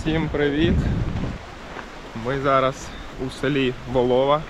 Всім привіт! Ми зараз у селі Волова.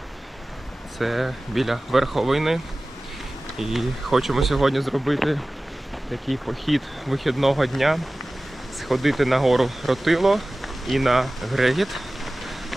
Це біля верховини. І хочемо сьогодні зробити такий похід вихідного дня, сходити на гору Ротило і на Грегіт.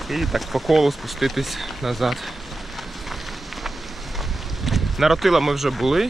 І так по колу спуститись назад. На Ротило ми вже були,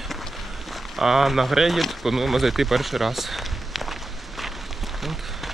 а на Грегіт плануємо зайти перший раз.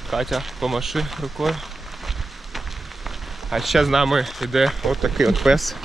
От, Катя, помаши рукою. А ще з нами йде от от пес.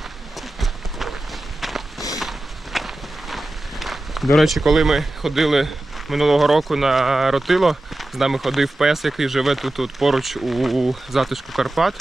До речі, коли ми ходили минулого року на Ротило, з нами ходив пес, який живе тут, тут поруч у затишку Карпат.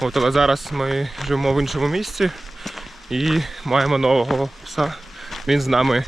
От, але зараз ми живемо в іншому місці і маємо нового пса. Він з нами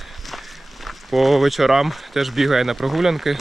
по вечорам теж бігає на прогулянки.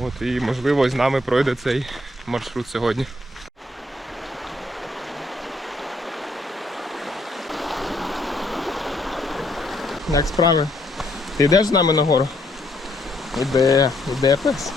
От, і можливо з нами пройде цей маршрут сьогодні. Як справи? Ти йдеш з нами на гору? Іде, іде пес.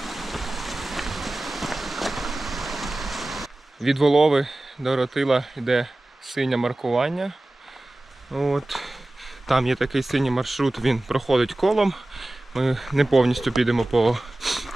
Від Волови до Ротила йде синє маркування. От. Там є такий синій маршрут, він проходить колом. Ми не повністю підемо по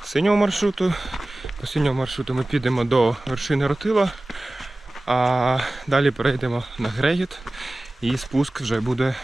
синьому маршруту. По синьому маршруту ми підемо до вершини Ротила, а далі перейдемо на Грегіт і спуск вже буде,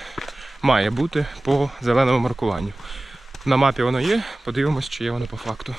має бути по зеленому маркуванню. На мапі воно є, подивимось, чи є воно по факту.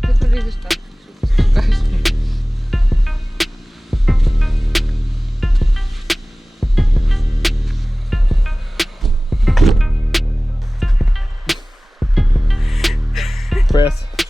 Ти пролізеш так.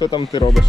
Що там ти робиш?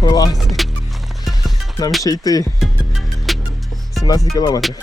Вилазь. Нам ще йти 17 кілометрів.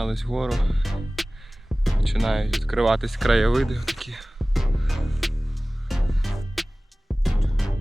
Піднялись вгору. Починають відкриватись краєвиди такі.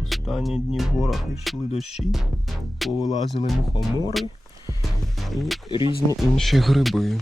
Останні дні в горах йшли дощі, повилазили мухомори і різні інші гриби.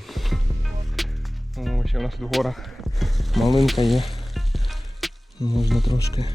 О, ще у нас тут в горах малинка є. Можна трошки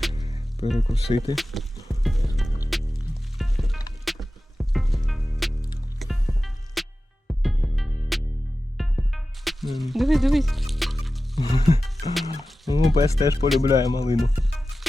перекусити. Дивись, дивись. Ну, пес теж полюбляє малину.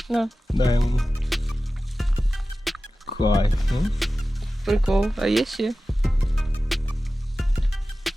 На, Дай йому. Кайф. ну. прикол. А є ще?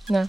На.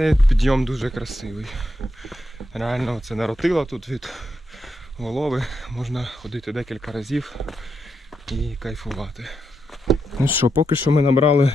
Цей підйом дуже красивий. Реально це наротило тут від голови. Можна ходити декілька разів і кайфувати. Ну що, поки що ми набрали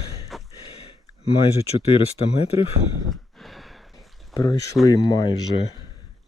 майже 400 метрів. Пройшли майже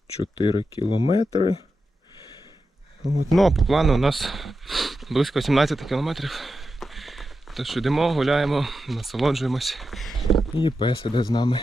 4 кілометри. От. Ну а по плану у нас близько 17 кілометрів. Тож йдемо, гуляємо, насолоджуємось. І пес іде з нами.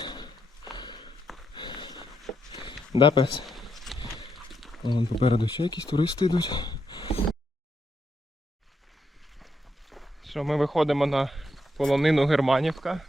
Да, пес? Вон попереду ще якісь туристи йдуть. Що, ми виходимо на полонину Германівка.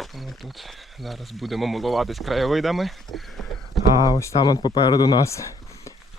О, Тут зараз будемо милуватись краєвидами. А ось там он попереду нас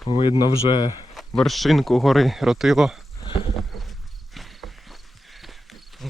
видно вже вершинку гори Ротило.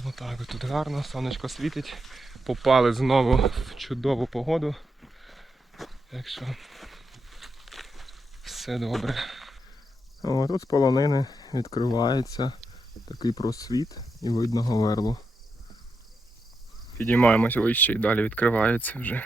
Отак от тут гарно, сонечко світить. Попали знову в чудову погоду. Так що все добре. О, тут з полонини відкривається такий просвіт і видно говерло. Підіймаємось вище і далі відкривається вже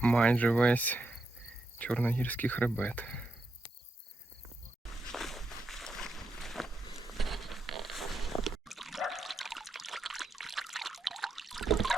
майже весь чорногірський хребет.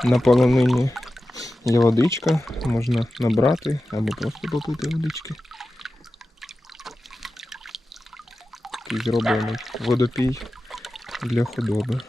На полонині є водичка, можна набрати або просто попити водички. Такий зроблений водопій для худоби.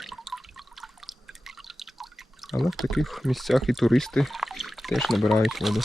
Але в таких місцях і туристи теж набирають воду.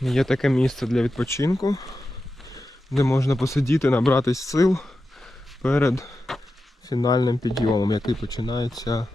Є таке місце для відпочинку, де можна посидіти, набратись сил перед фінальним підйомом, який починається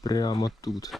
прямо тут.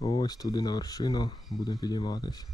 Ось туди на вершину будемо підійматися.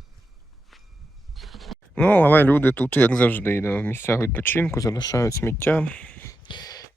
Ну, але люди тут, як завжди, в місцях відпочинку залишають сміття.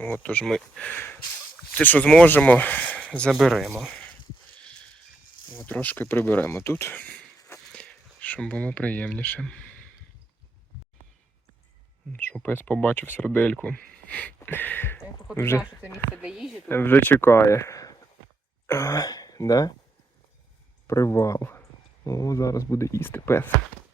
От, тож ми те, що зможемо, заберемо. От, трошки приберемо тут, щоб було приємніше. Що пес побачив сердельку. Я походу Вже- що це місце для їжі тут. Вже чекає. Да? Привал. О, зараз буде їсти пес.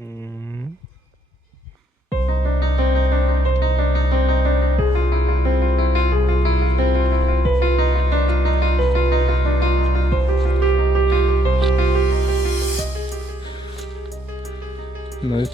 М.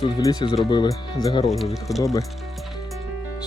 тут в лісі зробили загорожу від худоби,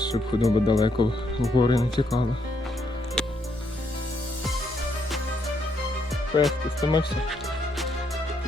щоб худоба далеко в гори не тікала. Пес, ти стомився?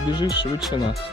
Біжиш швидше нас.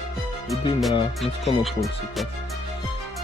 Іди на низькому пульсі, пес.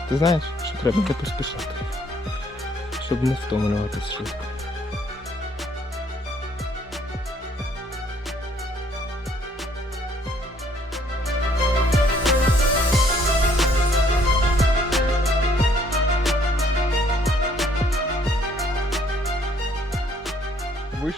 Ти знаєш, що треба поспішати, щоб не втомлюватись швидко.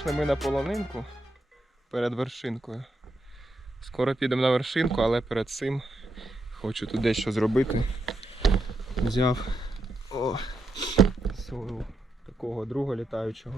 Вийшли ми на полонинку перед вершинкою. Скоро підемо на вершинку, але перед цим хочу тут дещо зробити. Взяв о, свого такого друга літаючого.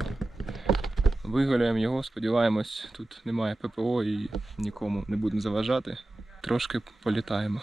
Виголюємо його, сподіваємось, тут немає ППО і нікому не будемо заважати. Трошки політаємо.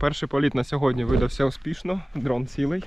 Перший політ на сьогодні видався успішно, дрон цілий.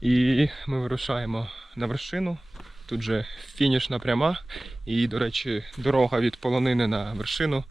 І ми вирушаємо на вершину. Тут же фінішна пряма. І, до речі, дорога від полонини на вершину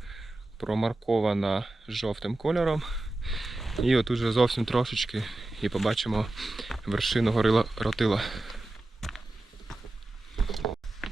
промаркована жовтим кольором. І отут же зовсім трошечки і побачимо вершину гори Ротила.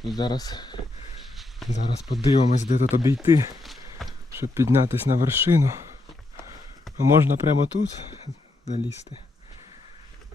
Зараз, зараз подивимось, де тут обійти, щоб піднятися на вершину. Можна прямо тут залізти.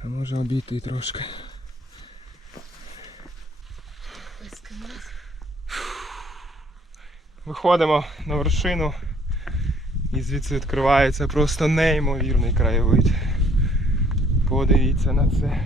А може обійти трошки. Виходимо на вершину і звідси відкривається просто неймовірний краєвид. Подивіться на це.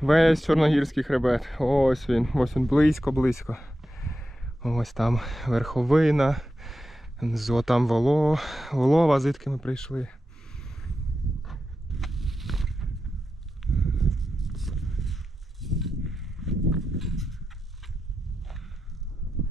Весь чорногірський хребет. Ось він, ось він близько-близько. Ось там верховина, внизу там воло, волова, звідки ми прийшли.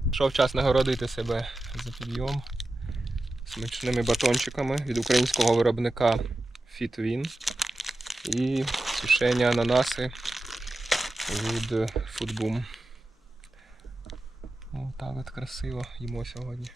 Прийшов час нагородити себе за підйом смачними батончиками від українського виробника FitWin і сушені ананаси від Foodboom. Отак от красиво їмо сьогодні.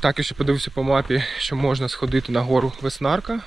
Так, я ще подивився по мапі, що можна сходити на гору Веснарка.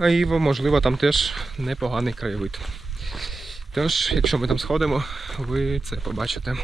І можливо там теж непоганий краєвид. Тож, якщо ми там сходимо, ви це побачите.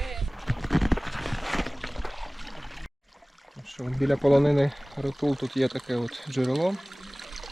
Що, біля полонини Ротул тут є таке от джерело.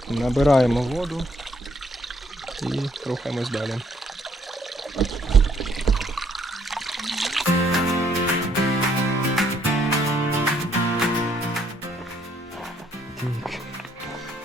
Набираємо воду і рухаємось далі.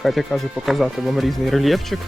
Катя каже показати вам різний рельєфчик,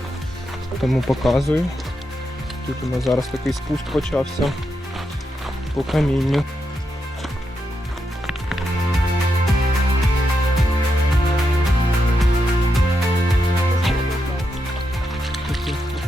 тому показую. Тут у нас зараз такий спуск почався по камінню.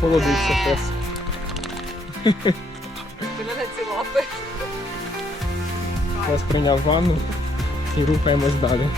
Холодиться пес. Мене ці лапи. Пес прийняв ванну і рухаємось далі.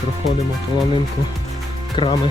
Проходимо полонинку крами.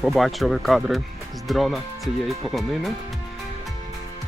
Побачили кадри з дрона цієї полонини.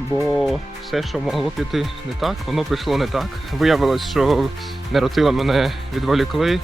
Бо все, що могло піти не так, воно пішло не так. Виявилось, що неротила мене відволікли.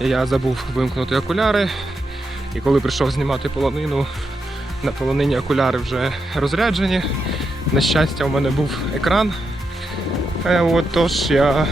Я забув вимкнути окуляри. І коли прийшов знімати полонину, на полонині окуляри вже розряджені. На щастя, у мене був екран. Е, От, я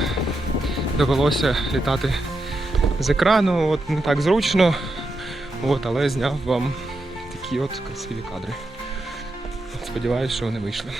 довелося літати з екрану. От, не так зручно. От, але зняв вам такі от красиві кадри. Сподіваюсь, що вони вийшли.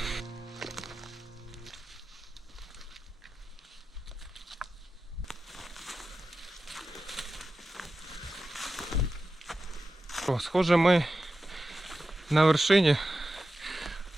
О, схоже, ми на вершині.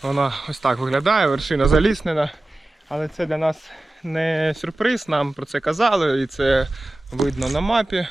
Вона ось так виглядає, вершина заліснена. Але це для нас не сюрприз, нам про це казали і це видно на мапі.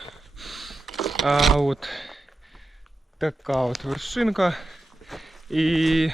А от така от вершинка. І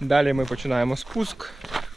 далі ми починаємо спуск.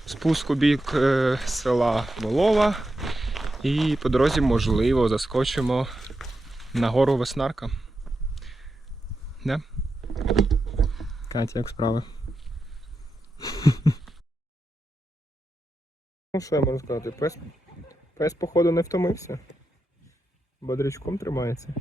Спуск у бік е, села Волова. І по дорозі, можливо, заскочимо на гору Веснарка. Не? Катя, як справи? Ну, що я можу сказати? Пес, пес походу не втомився. Бодрячком тримається.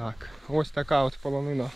Так, ось така от полонина,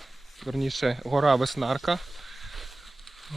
верніше, гора Веснарка.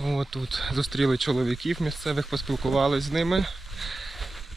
От тут зустріли чоловіків місцевих, поспілкувалися з ними.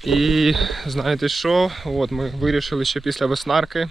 І знаєте що? От ми вирішили ще після Веснарки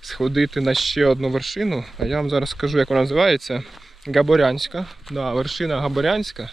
сходити на ще одну вершину. А я вам зараз скажу, як вона називається. Габорянська. Да, вершина Габорянська.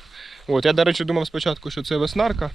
От, я, до речі, думав спочатку, що це Веснарка.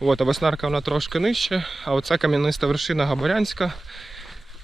От, а Веснарка вона трошки нижче, а оця кам'яниста вершина Габорянська.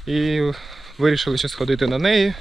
І вирішили ще сходити на неї.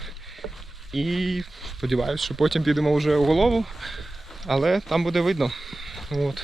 І сподіваюся, що потім підемо вже у голову, але там буде видно. От.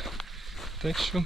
Так що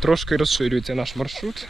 трошки розширюється наш маршрут.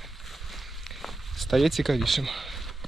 Стає цікавішим.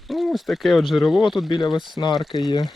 Ну, ось таке от джерело тут біля веснарки є.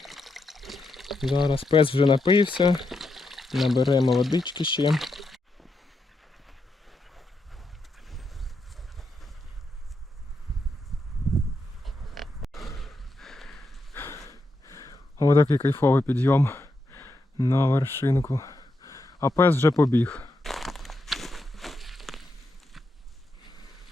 Зараз пес вже напився. Наберемо водички ще. Ось такий кайфовий підйом на вершинку. А пес вже побіг.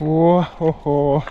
О, ого.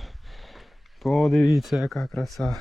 Подивіться, яка краса.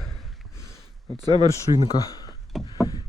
Оце вершинка.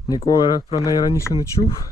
Ніколи про неї раніше не чув.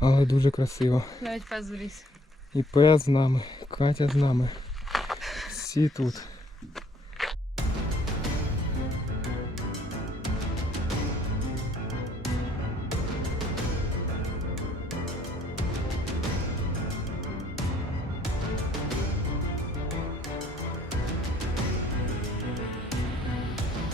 Але дуже красиво. Навіть пес заліз. І пес з нами, Катя з нами. Всі тут.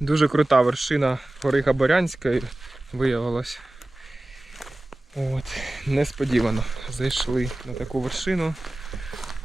Дуже крута вершина гори Габарянської виявилась. От, несподівано зайшли на таку вершину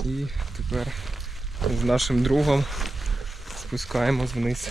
і тепер з нашим другом спускаємось вниз.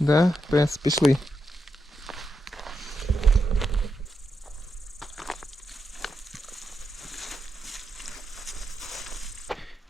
Да, пес, пішли.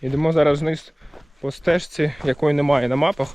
Йдемо зараз вниз по стежці, якої немає на мапах.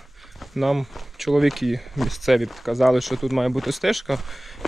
Нам чоловіки місцеві підказали, що тут має бути стежка.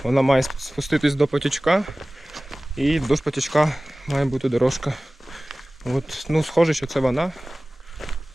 Вона має спуститись до потічка. І вздовж потічка має бути дорожка. От, ну, схоже, що це вона.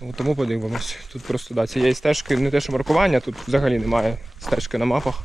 От, тому подивимось. Тут просто да, цієї стежки не те, що маркування, тут взагалі немає стежки на мапах.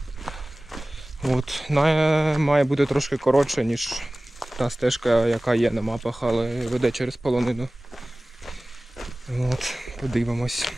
От, має бути трошки коротше, ніж та стежка, яка є на мапах, але веде через полонину. От, подивимось.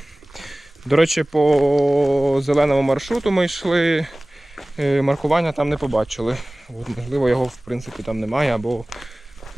До речі, по зеленому маршруту ми йшли. е, Маркування там не побачили. От, можливо, його в принципі там немає або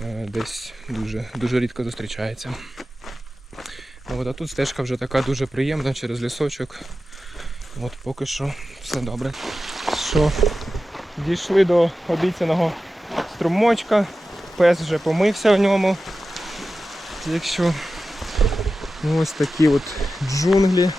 е, десь дуже, дуже рідко зустрічається. От, а тут стежка вже така дуже приємна через лісочок. От поки що все добре. Що, дійшли до обіцяного струмочка. Пес вже помився в ньому. Якщо ось такі от джунглі.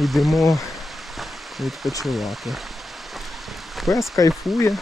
Йдемо відпочивати. Пес кайфує.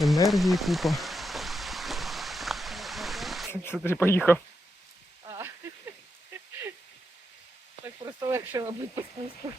Енергії купа. Що ти поїхав? Так просто легше, мабуть, по спуску.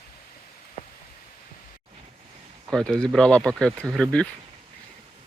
Катя зібрала пакет грибів.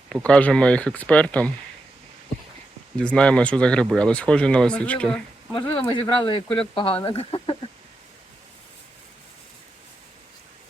Покажемо їх експертам. Дізнаємося, що за гриби, але схожі на лисички. Можливо, можливо, ми зібрали кульок поганок.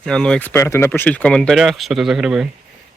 А ну, експерти, напишіть в коментарях, що це за гриби.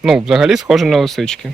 Ну, взагалі схоже на лисички.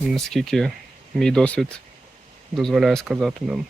Наскільки мій досвід дозволяє сказати нам.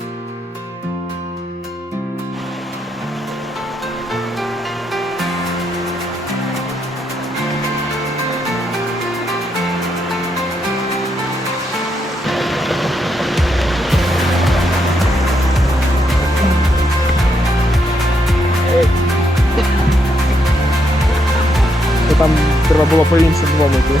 Було по-іншому двомити.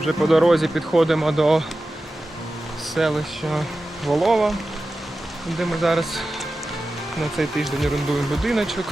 Вже по дорозі підходимо до селища Волова, де ми зараз на цей тиждень орендуємо будиночок.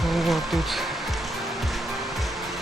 О, тут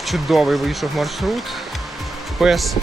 чудовий вийшов маршрут. Пес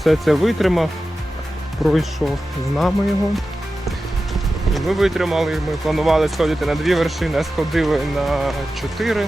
все це витримав, пройшов з нами його. Ми витримали, ми планували сходити на дві вершини, а сходили на чотири.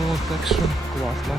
Ну, так що класно.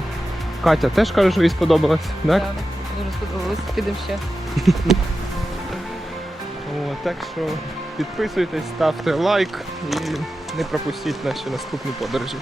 Катя теж каже, що їй сподобалось, так? Так, Дуже сподобалось. Підемо ще. О, так що підписуйтесь, ставте лайк і не пропустіть наші наступні подорожі.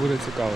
Буде цікаво.